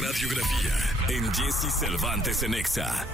Radiografía en Jesse Cervantes en Exa.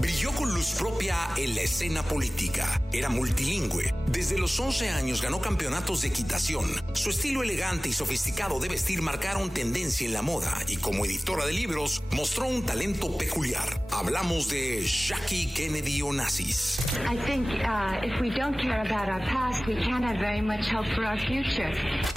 Brilló con luz propia en la escena política. Era multilingüe. Desde los 11 años ganó campeonatos de equitación. Su estilo elegante y sofisticado de vestir marcaron tendencia en la moda y como editora de libros mostró un talento peculiar. Hablamos de Jackie Kennedy Onassis. I think uh, if we don't care about our past, we can't have very much hope for our future.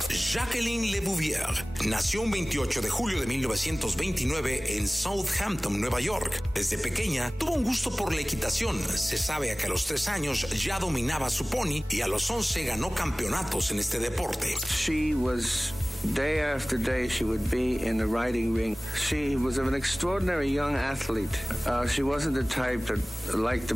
Jacqueline Le Bouvier nació un 28 de julio de 1929 en Southampton, Nueva York. Desde pequeña tuvo un gusto por la equitación. Se sabe que a los tres años ya dominaba su pony y a los 11 ganó campeonatos en este deporte. She was day after day she would be in the riding ring. She was an extraordinary young athlete. Uh, she wasn't the type that liked to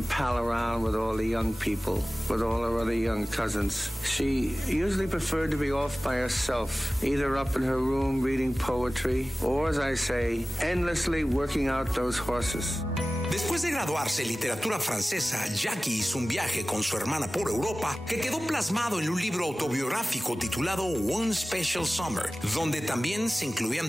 pal around with all the young people, with all her other young cousins. She usually preferred to be off by herself, either up in her room reading poetry, or as I say, endlessly working out those horses. Después de graduarse en literatura francesa, Jackie hizo un viaje con su hermana por Europa que quedó plasmado en un libro autobiográfico titulado One Special Summer, donde también se incluían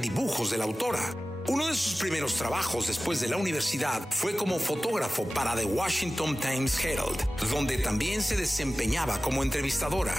dibujos de la autora. Uno de sus primeros trabajos después de la universidad fue como fotógrafo para The Washington Times Herald, donde también se desempeñaba como entrevistadora.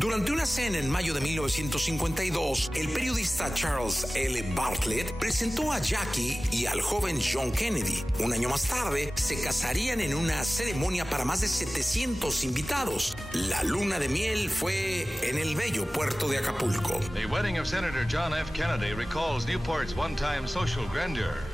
Durante una cena en mayo de 1952, el periodista Charles L. Bartlett presentó a Jackie y al joven John Kennedy. Un año más tarde, se casarían en una ceremonia para más de 700 invitados. La luna de miel fue en el bello puerto de Acapulco. The wedding of Senator John F. Kennedy recalls Newport's one time social grandeur.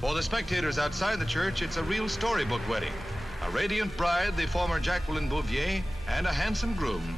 For the spectators outside the church, it's a real storybook wedding. A radiant bride, the former Jacqueline Bouvier, and a handsome groom.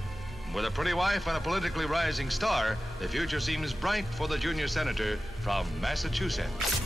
With a pretty wife and a politically rising star, the future seems bright for the junior senator from Massachusetts.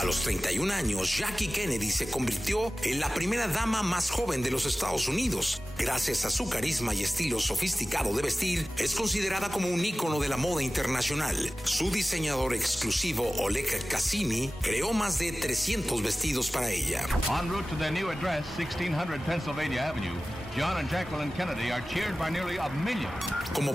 A los 31 años, Jackie Kennedy se convirtió en la primera dama más joven de los Estados Unidos. Gracias a su carisma y estilo sofisticado de vestir, es considerada como un ícono de la moda internacional. Su diseñador exclusivo, Oleg Cassini, creó más de 300 vestidos para ella. En route to their new address, 1600 Pennsylvania Avenue, John and Jacqueline Kennedy are cheered by nearly a million. Como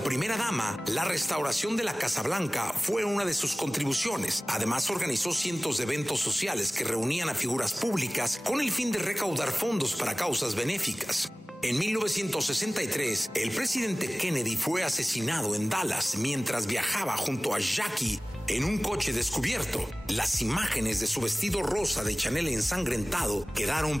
primera dama, la restauración de la Casa Blanca fue una de sus contribuciones. Además, organizó cientos de eventos sociales que reunían a figuras públicas con el fin de recaudar fondos para causas benéficas. En 1963, el presidente Kennedy fue asesinado en Dallas mientras viajaba junto a Jackie en un coche descubierto. Las imágenes de su vestido rosa de Chanel ensangrentado quedaron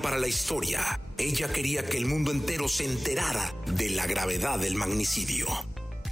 para la historia. Ella quería que el mundo entero se enterara de la gravedad del magnicidio.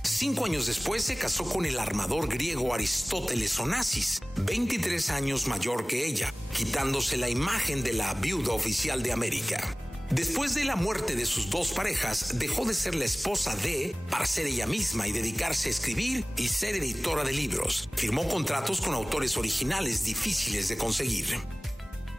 Cinco años después se casó con el armador griego Aristóteles Onassis, 23 años mayor que ella, quitándose la imagen de la viuda oficial de América. Después de la muerte de sus dos parejas, dejó de ser la esposa de para ser ella misma y dedicarse a escribir y ser editora de libros. Firmó contratos con autores originales difíciles de conseguir.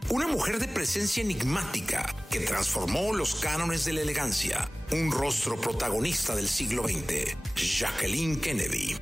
Una mujer de presencia enigmática que transformó los cánones de la elegancia. Un rostro protagonista del siglo XX, Jacqueline Kennedy.